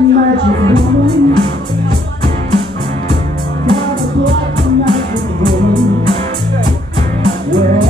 magic woman. Got a black magic woman. Well,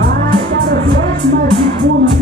I got a black magic woman.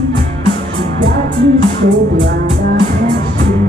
She got me so blind I can't see.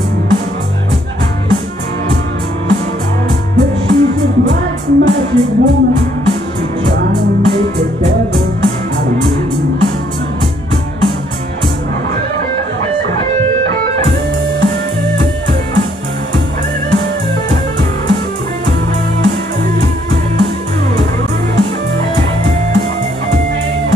But she's a black magic woman.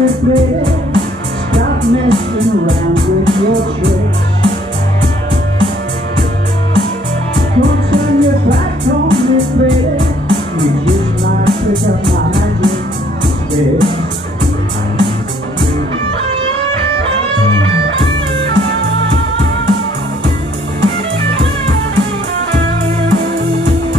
Baby. Stop messing around with your tricks.